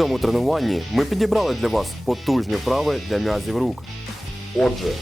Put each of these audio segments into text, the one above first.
цьому тренуванні ми підібрали для вас потужні вправи для м'язів рук. Отже,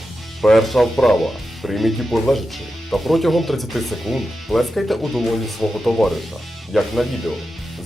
перша вправа. Прийміть і полежачи та протягом 30 секунд плескайте у долоні свого товариша, як на відео,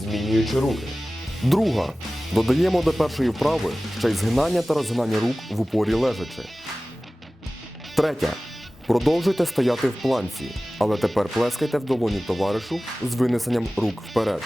змінюючи руки. Друга. Додаємо до першої вправи ще й згинання та розгинання рук в упорі лежачи. Третя. Продовжуйте стояти в планці, але тепер плескайте в долоні товаришу з винесенням рук вперед.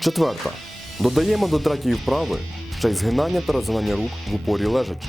Четверта. Додаємо до третьої вправи ще й згинання та розгинання рук в упорі лежачи.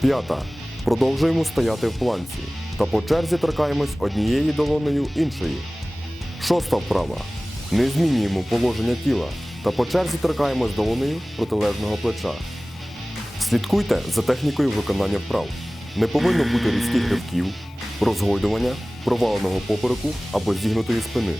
П'ята. Продовжуємо стояти в планці та по черзі торкаємось однією долонею іншої. Шоста вправа. Не змінюємо положення тіла та по черзі торкаємось долонею протилежного плеча. Слідкуйте за технікою виконання вправ. Не повинно бути різких ривків, розгойдування, проваленого попереку або зігнутої спини.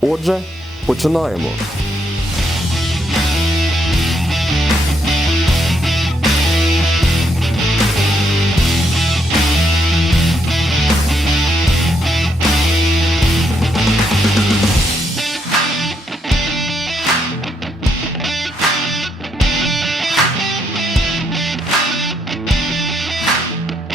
Отже, починаємо.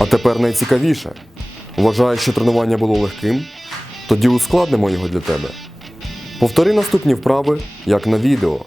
А тепер найцікавіше. Вважаєш, що тренування було легким? Тоді ускладнимо його для тебе. Повтори наступні вправи, як на відео.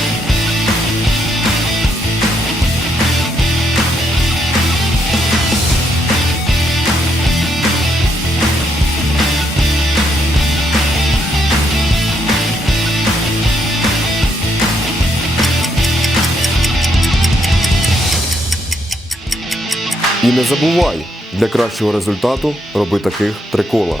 Не забувай, для кращого результату роби таких три кола.